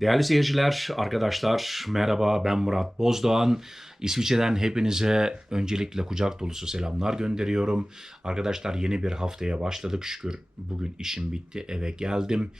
Değerli seyirciler, arkadaşlar merhaba ben Murat Bozdoğan. İsviçre'den hepinize öncelikle kucak dolusu selamlar gönderiyorum. Arkadaşlar yeni bir haftaya başladık şükür. Bugün işim bitti eve geldim.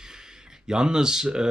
Yalnız e,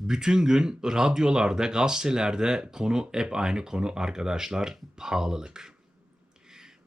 bütün gün radyolarda, gazetelerde konu hep aynı konu arkadaşlar. Pahalılık.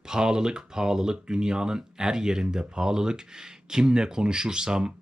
Pahalılık, pahalılık. Dünyanın her yerinde pahalılık. Kimle konuşursam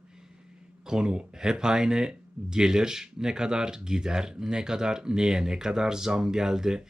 konu hep aynı. Gelir ne kadar gider ne kadar neye ne kadar zam geldi.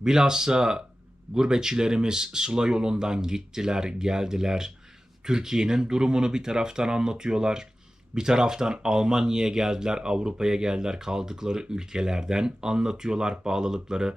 Bilhassa gurbetçilerimiz sıla yolundan gittiler geldiler. Türkiye'nin durumunu bir taraftan anlatıyorlar. Bir taraftan Almanya'ya geldiler Avrupa'ya geldiler kaldıkları ülkelerden anlatıyorlar pahalılıkları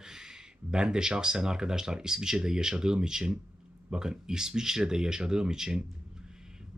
ben de şahsen arkadaşlar İsviçre'de yaşadığım için bakın İsviçre'de yaşadığım için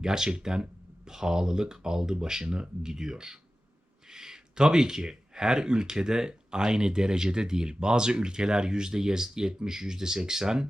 gerçekten pahalılık aldı başını gidiyor. Tabii ki her ülkede aynı derecede değil. Bazı ülkeler %70, %80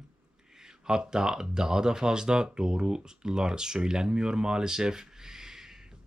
hatta daha da fazla doğrular söylenmiyor maalesef.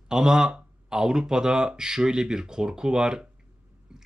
Ama Avrupa'da şöyle bir korku var.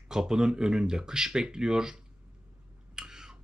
Kapının önünde kış bekliyor.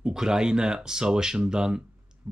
Ukrayna savaşından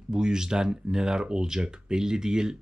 bu yüzden neler olacak belli değil.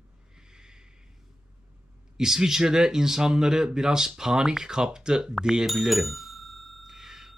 İsviçre'de insanları biraz panik kaptı diyebilirim.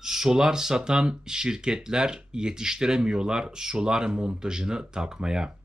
Solar satan şirketler yetiştiremiyorlar solar montajını takmaya.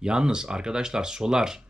Yalnız arkadaşlar solar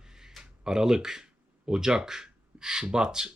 Aralık, Ocak, Şubat,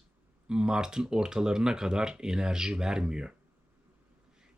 Mart'ın ortalarına kadar enerji vermiyor.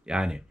Yani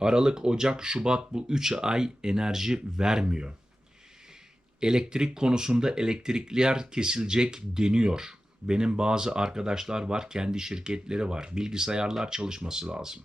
Aralık, Ocak, Şubat bu 3 ay enerji vermiyor elektrik konusunda elektrikler kesilecek deniyor. Benim bazı arkadaşlar var, kendi şirketleri var. Bilgisayarlar çalışması lazım.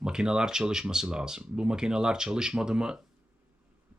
Makineler çalışması lazım. Bu makineler çalışmadı mı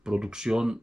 prodüksiyon,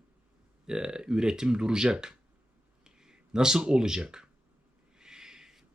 e, üretim duracak. Nasıl olacak?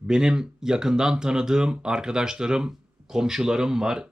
Benim yakından tanıdığım arkadaşlarım, komşularım var.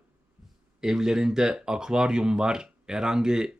Evlerinde akvaryum var. Herhangi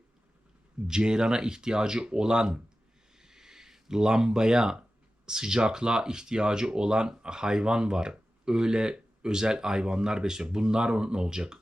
ceyrana ihtiyacı olan, lambaya, sıcaklığa ihtiyacı olan hayvan var. Öyle özel hayvanlar besliyor. Bunlar ne olacak?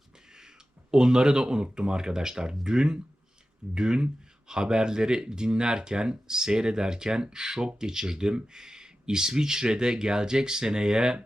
Onları da unuttum arkadaşlar. Dün dün haberleri dinlerken, seyrederken şok geçirdim. İsviçre'de gelecek seneye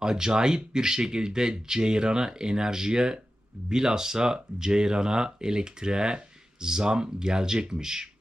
acayip bir şekilde ceyrana enerjiye bilhassa ceyrana elektriğe zam gelecekmiş.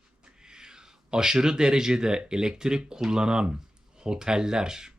Aşırı derecede elektrik kullanan oteller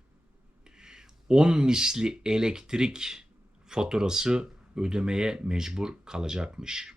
10 misli elektrik faturası ödemeye mecbur kalacakmış.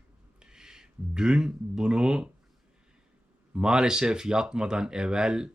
Dün bunu maalesef yatmadan evvel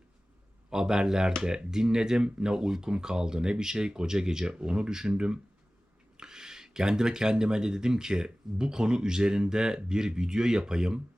haberlerde dinledim. Ne uykum kaldı ne bir şey. Koca gece onu düşündüm. Kendime kendime de dedim ki bu konu üzerinde bir video yapayım.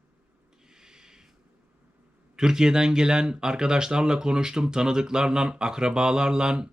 Türkiye'den gelen arkadaşlarla konuştum, tanıdıklarla, akrabalarla.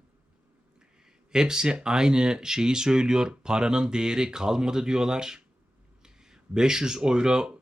Hepsi aynı şeyi söylüyor. Paranın değeri kalmadı diyorlar. 500 euro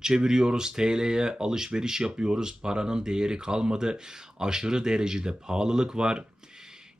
çeviriyoruz TL'ye alışveriş yapıyoruz. Paranın değeri kalmadı. Aşırı derecede pahalılık var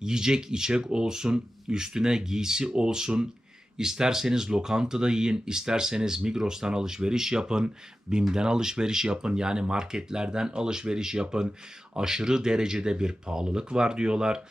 yiyecek içecek olsun, üstüne giysi olsun. İsterseniz lokantada yiyin, isterseniz Migros'tan alışveriş yapın, BİM'den alışveriş yapın, yani marketlerden alışveriş yapın. Aşırı derecede bir pahalılık var diyorlar.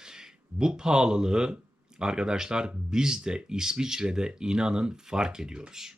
Bu pahalılığı arkadaşlar biz de İsviçre'de inanın fark ediyoruz.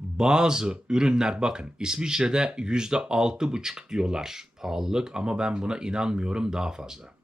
Bazı ürünler bakın İsviçre'de yüzde altı buçuk diyorlar pahalılık ama ben buna inanmıyorum daha fazla.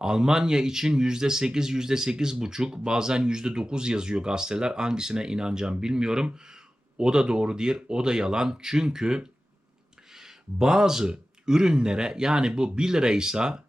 Almanya için %8, %8,5 bazen %9 yazıyor gazeteler. Hangisine inanacağım bilmiyorum. O da doğru değil, o da yalan. Çünkü bazı ürünlere yani bu 1 liraysa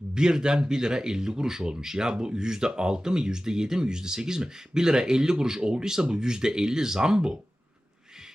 birden 1 lira 50 kuruş olmuş. Ya bu %6 mı, %7 mi, %8 mi? 1 lira 50 kuruş olduysa bu %50 zam bu.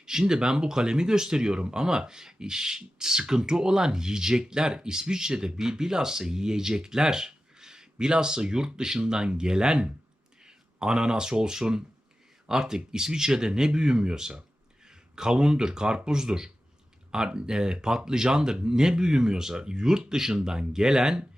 Şimdi ben bu kalemi gösteriyorum ama sıkıntı olan yiyecekler İsviçre'de bilhassa yiyecekler bilhassa yurt dışından gelen ananas olsun artık İsviçre'de ne büyümüyorsa kavundur, karpuzdur ar- e, patlıcandır ne büyümüyorsa yurt dışından gelen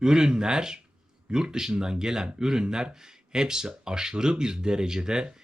ürünler yurt dışından gelen ürünler hepsi aşırı bir derecede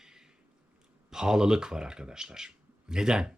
pahalılık var arkadaşlar. Neden?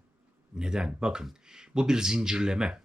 Neden? Bakın bu bir zincirleme.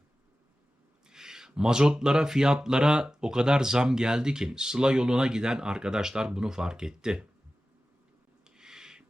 Mazotlara, fiyatlara o kadar zam geldi ki Sıla yoluna giden arkadaşlar bunu fark etti.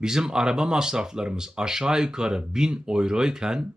Bizim araba masraflarımız aşağı yukarı 1000 euroyken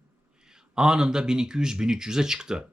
anında 1200-1300'e çıktı.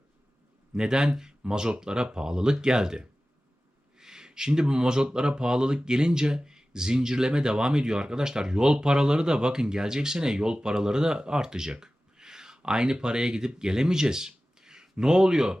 Neden? Mazotlara pahalılık geldi. Şimdi bu mazotlara pahalılık gelince zincirleme devam ediyor arkadaşlar. Yol paraları da bakın gelecek sene yol paraları da artacak. Aynı paraya gidip gelemeyeceğiz. Ne oluyor?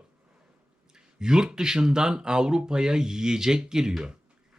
Yurt dışından Avrupa'ya yiyecek geliyor.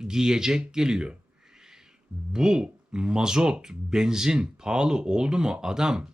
Giyecek geliyor. Bu mazot, benzin pahalı oldu mu adam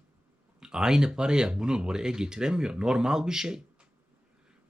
aynı paraya bunu buraya getiremiyor. Normal bir şey.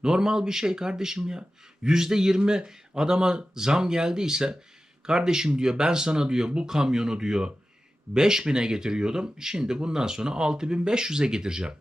Normal bir şey kardeşim ya. Yüzde yirmi adama zam geldiyse kardeşim diyor ben sana diyor bu kamyonu diyor 5000'e getiriyordum. Şimdi bundan sonra 6500'e getireceğim.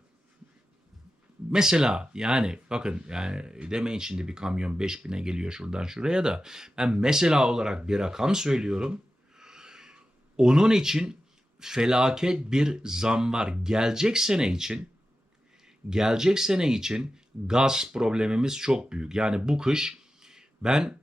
Mesela yani bakın yani demeyin şimdi bir kamyon 5000'e geliyor şuradan şuraya da ben mesela olarak bir rakam söylüyorum. Onun için felaket bir zam var. Gelecek sene için gelecek sene için gaz problemimiz çok büyük. Yani bu kış ben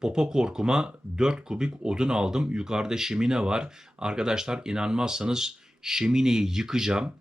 popo korkuma 4 kubik odun aldım. Yukarıda şemine var. Arkadaşlar inanmazsanız şemineyi yıkacağım.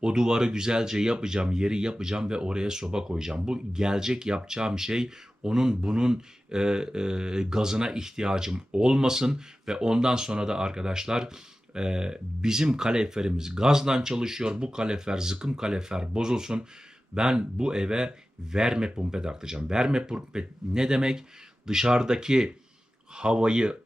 O duvarı güzelce yapacağım, yeri yapacağım ve oraya soba koyacağım. Bu gelecek yapacağım şey onun bunun e, e, gazına ihtiyacım olmasın ve ondan sonra da arkadaşlar e, bizim kaloriferimiz gazdan çalışıyor. Bu kalorifer, zıkım kalorifer bozulsun. Ben bu eve verme pumpe takacağım. Verme pumpe ne demek? Dışarıdaki havayı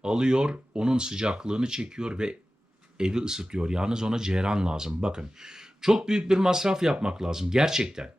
alıyor, onun sıcaklığını çekiyor ve evi ısıtıyor. Yalnız ona ceyran lazım. Bakın çok büyük bir masraf yapmak lazım gerçekten.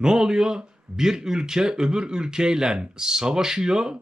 Ne oluyor? Bir ülke öbür ülkeyle savaşıyor.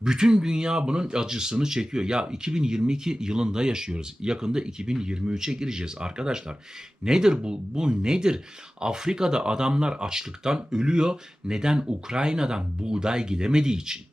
Bütün dünya bunun acısını çekiyor. Ya 2022 yılında yaşıyoruz. Yakında 2023'e gireceğiz arkadaşlar. Nedir bu? Bu nedir? Afrika'da adamlar açlıktan ölüyor. Neden? Ukrayna'dan buğday gidemediği için.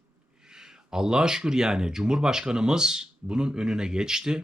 Allah'a şükür yani Cumhurbaşkanımız bunun önüne geçti.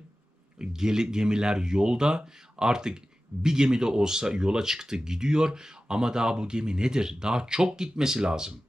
Gemiler yolda. Artık bir gemi de olsa yola çıktı gidiyor. Ama daha bu gemi nedir? Daha çok gitmesi lazım.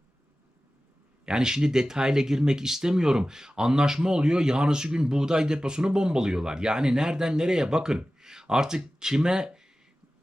Yani şimdi detayla girmek istemiyorum. Anlaşma oluyor. Yarınsı gün buğday deposunu bombalıyorlar. Yani nereden nereye bakın. Artık kime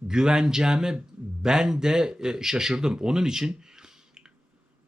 güveneceğime ben de e, şaşırdım. Onun için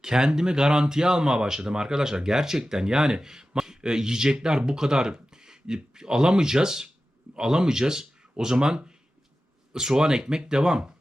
kendimi garantiye almaya başladım arkadaşlar. Gerçekten yani e, yiyecekler bu kadar e, alamayacağız. Alamayacağız. O zaman soğan ekmek devam.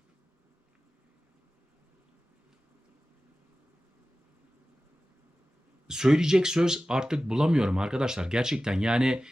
Söyleyecek söz artık bulamıyorum arkadaşlar. Gerçekten yani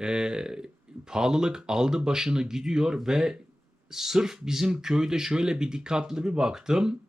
e, pahalılık aldı başını gidiyor ve sırf bizim köyde şöyle bir dikkatli bir baktım.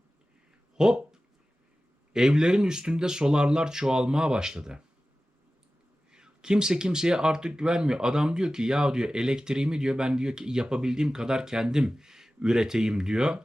Hop evlerin üstünde solarlar çoğalmaya başladı. Kimse kimseye artık güvenmiyor. Adam diyor ki ya diyor elektriğimi diyor ben diyor ki yapabildiğim kadar kendim üreteyim diyor.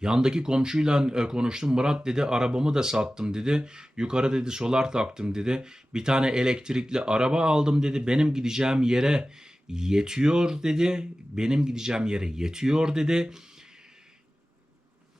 Yandaki komşuyla e, konuştum. Murat dedi arabamı da sattım dedi. Yukarı dedi solar taktım dedi. Bir tane elektrikli araba aldım dedi. Benim gideceğim yere yetiyor dedi. Benim gideceğim yere yetiyor dedi.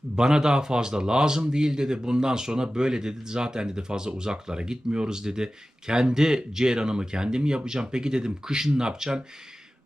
Bana daha fazla lazım değil dedi. Bundan sonra böyle dedi. Zaten dedi fazla uzaklara gitmiyoruz dedi. Kendi ceyranımı kendim yapacağım. Peki dedim kışın ne yapacaksın?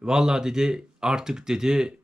Vallahi dedi artık dedi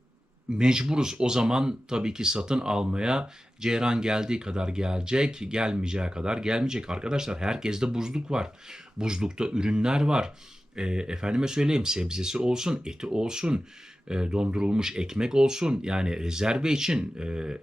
mecburuz o zaman tabii ki satın almaya. Ceyran geldiği kadar gelecek, gelmeyeceği kadar gelmeyecek. Arkadaşlar herkeste buzluk var. Buzlukta ürünler var. E, efendime söyleyeyim sebzesi olsun, eti olsun, e, dondurulmuş ekmek olsun. Yani rezerve için e,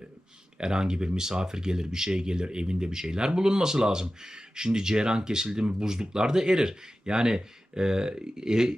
herhangi bir misafir gelir, bir şey gelir, evinde bir şeyler bulunması lazım. Şimdi ceyran kesildi mi buzluklar da erir. Yani e, e,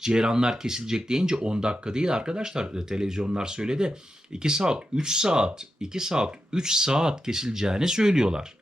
ceyranlar kesilecek deyince 10 dakika değil arkadaşlar. E, Televizyonlar söyledi. 2 saat, 3 saat, 2 saat, 3 saat kesileceğini söylüyorlar.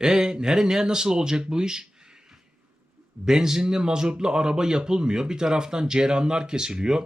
E nere ne nasıl olacak bu iş? benzinli mazotlu araba yapılmıyor. Bir taraftan ceyranlar kesiliyor.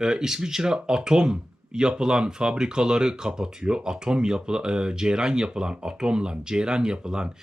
Ee, İsviçre atom yapılan fabrikaları kapatıyor. Atom yapı, e, ceyran yapılan, atomla ceyran yapılan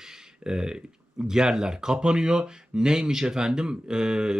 e, yerler kapanıyor. Neymiş efendim? E,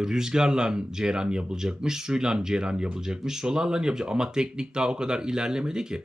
rüzgarla ceyran yapılacakmış, suyla ceyran yapılacakmış, solarla yapacak. Ama teknik daha o kadar ilerlemedi ki.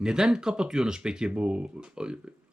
Neden kapatıyorsunuz peki bu e,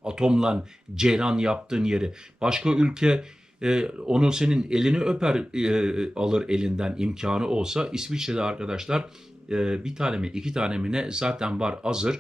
atomla ceyran yaptığın yeri? Başka ülke e, onun senin elini öper e, alır elinden imkanı olsa İsviçre'de arkadaşlar e, bir tane mi iki tane mi ne zaten var hazır.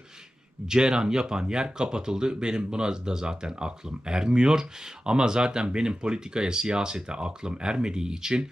Ceyran yapan yer kapatıldı. Benim buna da zaten aklım ermiyor. Ama zaten benim politikaya, siyasete aklım ermediği için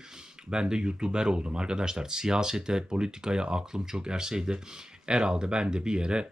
ben de YouTuber oldum arkadaşlar. Siyasete, politikaya aklım çok erseydi herhalde ben de bir yere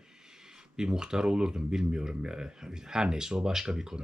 bir muhtar olurdum bilmiyorum ya. Her neyse o başka bir konu.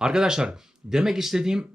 Arkadaşlar demek istediğim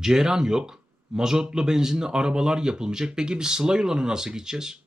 ceyran yok. Mazotlu benzinli arabalar yapılmayacak. Peki biz Sıla yoluna nasıl gideceğiz?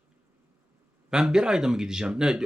Ben bir ayda mı gideceğim? Ne,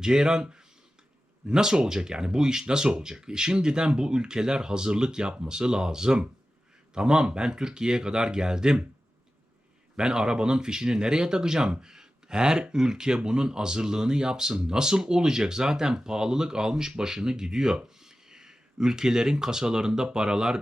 ceyran nasıl olacak yani? Bu iş nasıl olacak? E, Şimdiden bu ülkeler hazırlık yapması lazım. Tamam ben Türkiye'ye kadar geldim. Ben arabanın fişini nereye takacağım? Her ülke bunun hazırlığını yapsın. Nasıl olacak? Zaten pahalılık almış başını gidiyor. Ülkelerin kasalarında paralar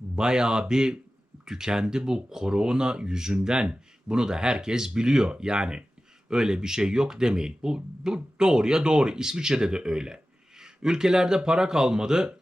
bayağı bir tükendi bu korona yüzünden. Bunu da herkes biliyor. Yani öyle bir şey yok demeyin. Bu, bu doğruya doğru. İsviçre'de de öyle. Ülkelerde para kalmadı.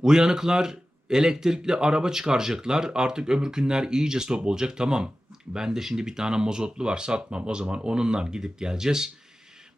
Uyanıklar elektrikli araba çıkaracaklar. Artık öbür günler iyice stop olacak. Tamam. Bende şimdi bir tane mozotlu var satmam. O zaman onunla gidip geleceğiz.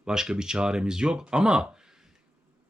Başka bir çaremiz yok. Ama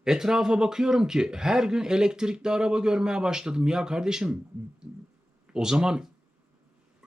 etrafa bakıyorum ki her gün elektrikli araba görmeye başladım. Ya kardeşim o zaman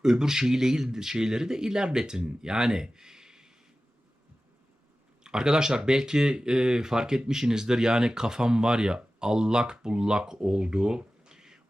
öbür şeyleri, şeyleri de ilerletin. Yani arkadaşlar belki e, fark etmişsinizdir. Yani kafam var ya allak bullak oldu.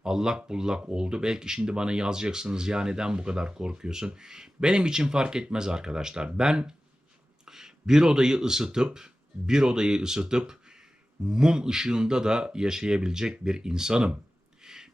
Allak bullak oldu. Belki şimdi bana yazacaksınız ya neden bu kadar korkuyorsun? Benim için fark etmez arkadaşlar. Ben bir odayı ısıtıp bir odayı ısıtıp mum ışığında da yaşayabilecek bir insanım.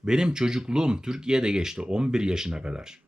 Benim çocukluğum Türkiye'de geçti 11 yaşına kadar.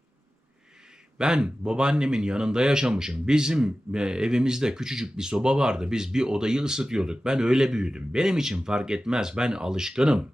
Ben babaannemin yanında yaşamışım. Bizim e, evimizde küçücük bir soba vardı. Biz bir odayı ısıtıyorduk. Ben öyle büyüdüm. Benim için fark etmez. Ben alışkınım.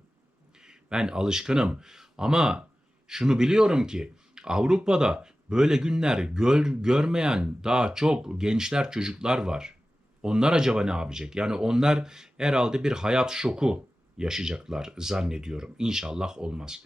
Ben alışkınım. Ama şunu biliyorum ki Avrupa'da böyle günler gör, görmeyen daha çok gençler, çocuklar var. Onlar acaba ne yapacak? Yani onlar herhalde bir hayat şoku yaşayacaklar zannediyorum. İnşallah olmaz.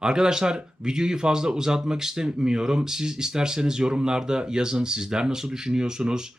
Arkadaşlar videoyu fazla uzatmak istemiyorum. Siz isterseniz yorumlarda yazın. Sizler nasıl düşünüyorsunuz?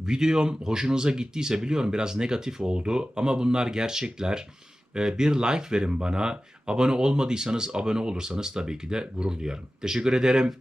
Videom hoşunuza gittiyse biliyorum biraz negatif oldu ama bunlar gerçekler. Ee, Bir like verin bana. Abone olmadıysanız abone olursanız tabii ki de gurur duyarım. Teşekkür ederim.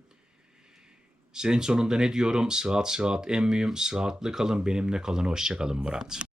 Senin sonunda ne diyorum? Sıhhat sıhhat en mühim. Sıhhatli kalın benimle kalın. Hoşçakalın Murat.